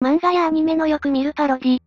漫画やアニメのよく見るパロディ。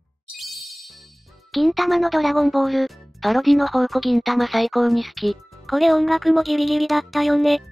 銀玉のドラゴンボール。パロディの宝庫銀玉最高に好き。これ音楽もギリギリだったよね。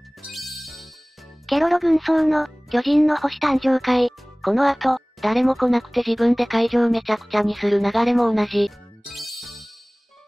ケロロ軍曹の、巨人の星誕生会。この後、誰も来なくて自分で会場めちゃくちゃにする流れも同じ。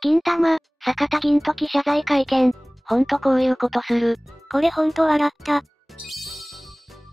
銀玉、坂田銀時謝罪会見。ほんとこういうことする。これほんと笑った。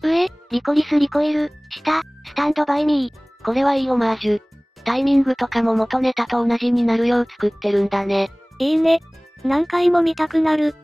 上、リコリスリコイル、下、スタンドバイミー。これはいいオマージュ。タイミングとかも元ネタと同じになるよう作ってるんだね。いいね。何回も見たくなる。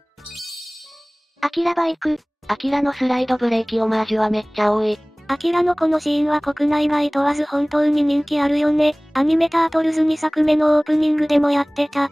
アキラバイク。アキラのスライドブレーキオマージュはめっちゃ多い。アキラのこのシーンは国内外問わず本当に人気あるよね。アニメタートルズ2作目のオープニングでもやってた。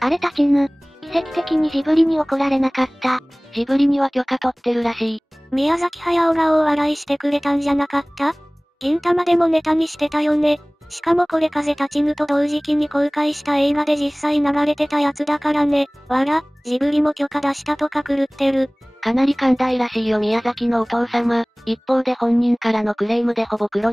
あれたちぬ。奇跡的にジブリに怒られなかった。ジブリには許可取ってるらしい。宮崎駿が大笑いしてくれたんじゃなかった？銀玉でもネタにしてたよね。しかもこれ風立ちぬと同時期に公開した映画で実際流れてたやつだからね。わら、ジブリも許可出したとか狂ってる。かなり寛大らしいよ宮崎のお父様。一方で本人からのクレームでほぼ黒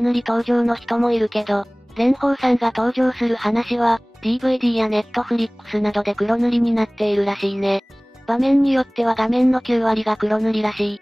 塗り登場の人もいるけど、蓮舫さんが登場する話は、DVD やネットフリックスなどで黒塗りになっているらしいね。場面によっては画面の9割が黒塗りらしい。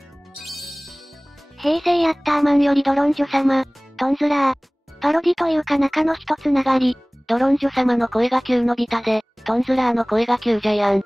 平成ヤッターマンよりドロンジョ様、トンズラー。パロディというか中の一つながり。ドロンジョ様の声が旧のび太で、トンズラーの声が旧ジャイアン。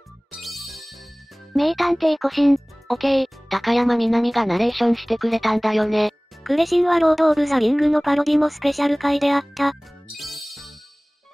名探偵コシン。オッケー、高山みなみがナレーションしてくれたんだよね。クレシンはロード・オブ・ザ・リングのパロディもスペシャル回であった。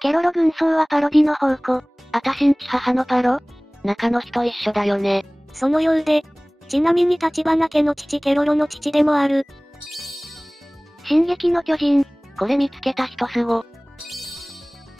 ケロロ軍曹はパロディの宝庫。あたしんち母のパロ？中の人一緒だよね。そのようで。ちなみに立花家の父ケロロの父でもある。進撃の巨人。これ見つけた人すご。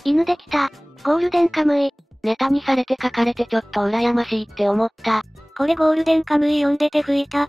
犬できた。ゴールデンカムイ。ネタにされて書かれてちょっと羨ましいって思った。これゴールデンカムイ読んでて吹いた。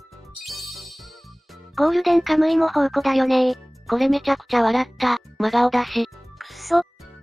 ゴールデンカムイも宝庫だよねこれめちゃくちゃ笑った。真顔だし。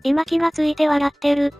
今気がついて笑ってる。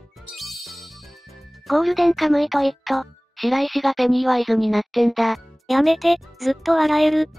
ゴールデンカムイとイット。白石がペニーワイズになってんだ。やめて、ずっと笑える。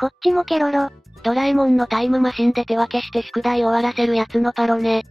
こっちもケロロ。ドラえもんのタイムマシンで手分けして宿題終わらせるやつのパロね。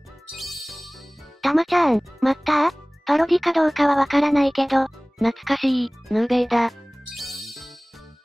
たまちゃん、待った？パロディかどうかはわからないけど、懐かしい、ヌーベイだ。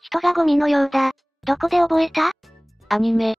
人がゴミのようだ。どこで覚えた？アニメ。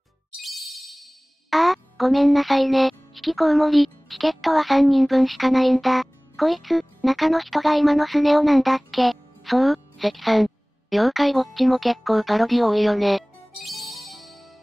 ああ、ごめんなさいね。引きこうもり、チケットは3人分しかないんだ。こいつ、中の人が今のスネ夫なんだっけ？そう、関さん。妖怪ウォッチも結構パロディ多いよね。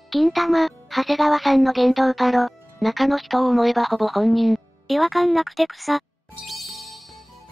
金玉、長谷川さんの言動パロ。中の人を思えばほぼ本人。違和感なくて草。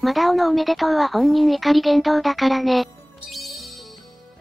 マダオのおめでとうは本人怒り言動だからね。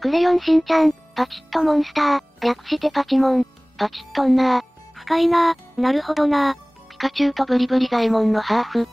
クレヨンしんちゃん、パチッとモンスター、略してパチモン。パチッとんなー。深いなー、なるほどなー。ピカチュウとブリブリザイモンのハーフ。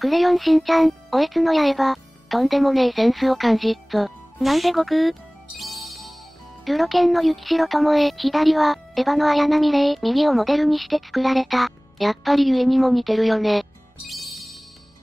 クレヨンしんちゃん、おえつの刃。とんでもねえセンスを感じっぞ。なんで悟空？ルロケンの雪城智え、左は、エヴァの綾波レイ、右をモデルにして作られた。やっぱりゆえにも似てるよね。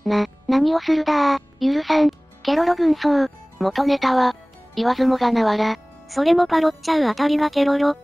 な、何をするだ？ー、ゆるさん、ケロロ軍曹。元ネタは、言わずもがなわら。それもパロっちゃうあたりがケロロ。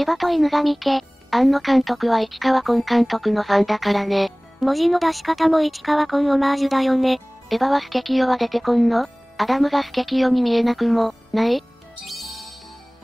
エヴァと犬神家。庵野監督は市川崑監督のファンだからね。文字の出し方も市川崑オマージュだよね。エヴァはスケキヨは出てこんの？アダムがスケキヨに見えなくも、ない？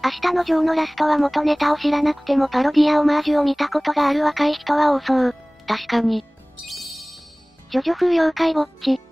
明日のジョーのラストは元ネタを知らなくてもパロディアオマージュを見たことがある若い人は多そう。確かに。ジョジョ風妖怪ウォッチ。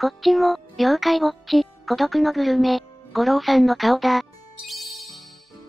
こっちも、妖怪ウォッチ、孤独のグルメ。五郎さんの顔だ。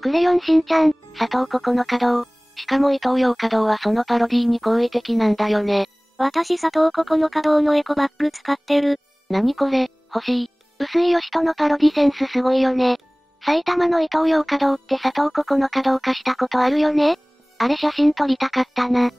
クレヨンしんちゃん、佐藤ここの稼働。しかも伊東洋華堂はそのパロディに好意的なんだよね。私佐藤ここの稼働のエコバッグ使ってる。なにこれ、欲しい。薄いよしとのパロディセンスすごいよね。埼玉の伊東洋華堂って佐藤ここの稼働化したことあるよね？あれ写真撮りたかったな。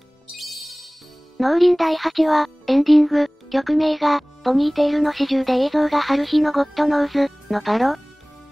農林第8話、エンディング、曲名が、ポニーテールの始終で映像が春日のゴッドノーズ、のパロ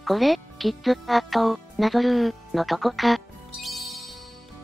これ、キッズアート、ナゾルー、のとこか。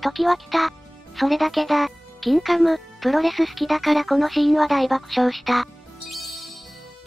時は来た。それだけだ。キンカム、プロレス好きだからこのシーンは大爆笑した。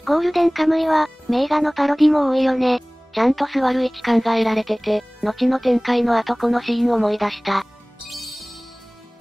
ゴールデンカムイは、名画のパロディも多いよね。ちゃんと座る位置考えられてて、後の展開の後このシーン思い出した。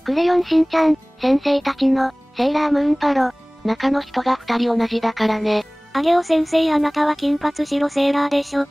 クレヨンしんちゃん、先生たちの、セーラームーンパロ。中の人が二人同じだからね。あげお先生あなたは金髪白セーラーでしょ。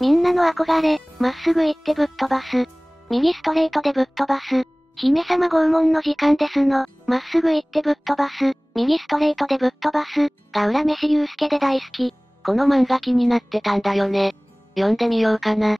みんなの憧れ、まっすぐ行ってぶっ飛ばす。右ストレートでぶっ飛ばす。姫様拷問の時間ですの、まっすぐ行ってぶっ飛ばす。右ストレートでぶっ飛ばす。が裏飯ゆうすけで大好き。この漫画気になってたんだよね。読んでみようかな。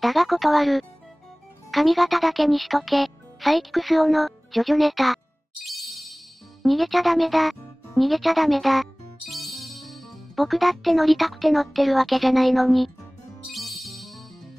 だが断る。髪型だけにしとけ。サイキクスオの、ジョジョネタ。逃げちゃダメだ。逃げちゃダメだ。僕だって乗りたくて乗ってるわけじゃないのに。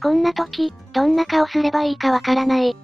こんな時、どんな顔すればいいかわからない。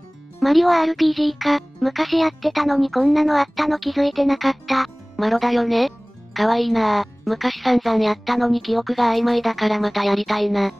マリオ RPG か、昔やってたのにこんなのあったの気づいてなかった。マロだよねかわいいなぁ。昔散々やったのに記憶が曖昧だからまたやりたいな。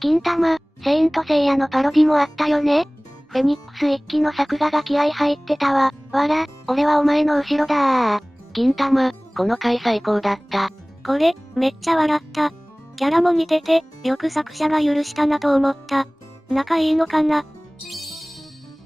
金玉、セイントセイヤのパロディもあったよねフェニックス一期の作画が気合入ってたわ。わら、俺はお前の後ろだー。金玉、この回最高だった。これ、めっちゃ笑った。キャラも似てて、よく作者が許したなと思った。仲いいのかな？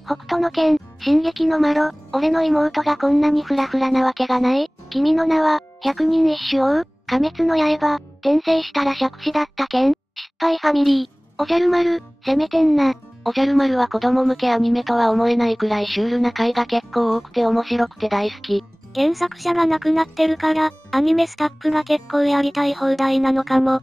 北斗の剣、進撃のマロ、俺の妹がこんなにフラフラなわけがない。君の名は、百人一首王、仮滅の刃、転生したら借子だった剣、失敗ファミリー、おじゃる丸、攻めてんな。おじゃる丸は子供向けアニメとは思えないくらいシュールな回が結構多くて面白くて大好き。原作者が亡くなってるから、アニメスタッフが結構やりたい放題なのかも。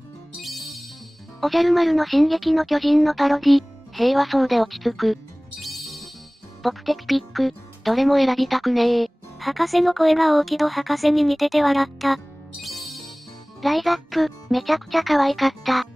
おじゃる丸の進撃の巨人のパロディ。平和そうで落ち着く。僕的ピック。どれも選びたくねえ。博士の声が大木戸博士に似てて笑った。ライザップ、めちゃくちゃ可愛かった。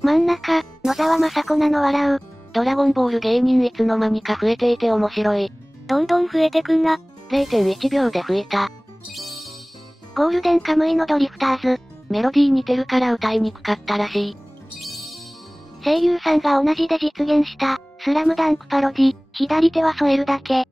真ん中、野沢雅子なの笑う。ドラゴンボール芸人いつの間にか増えていて面白い。どんどん増えてくんな。0.1秒で増えた。ゴールデンカムイのドリフターズ。メロディー似てるから歌いにくかったらしい。声優さんが同じで実現した、スラムダンクパロディ、左手は添えるだけ。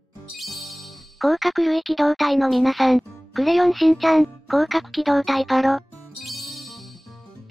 広角類機動隊の皆さん、クレヨンしんちゃん、広角機動隊パロ。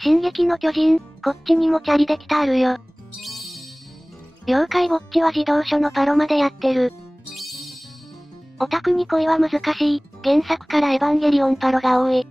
進撃の巨人、こっちにもチャリできたあるよ。妖怪ウォッチは自動書のパロまでやってる。オタクに恋は難しい、原作からエヴァンゲリオンパロが多い。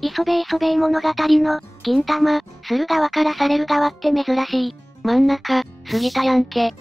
磯部磯部物語の、金玉、する側からされる側って珍しい。真ん中、杉田やんけ。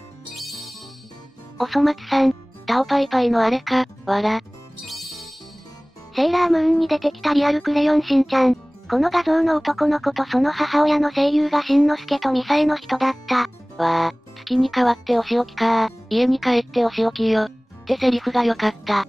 おそ松さん、タオパイパイのあれか、わら。セーラームーンに出てきたリアルクレヨンしんちゃん。この画像の男の子とその母親の声優がしんのすけとミサイの人だった。わあ、月に代わってお仕置きか家に帰ってお仕置きよ。ってセリフが良かった。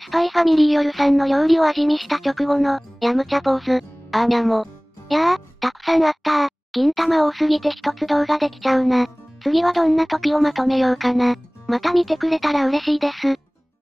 スパイファミリー夜さんの料理を味見した直後の、やむちゃポーズ。あーにゃも。やあ、たくさんあった銀玉多すぎて一つ動画できちゃうな。次はどんな時をまとめようかな。また見てくれたら嬉しいです。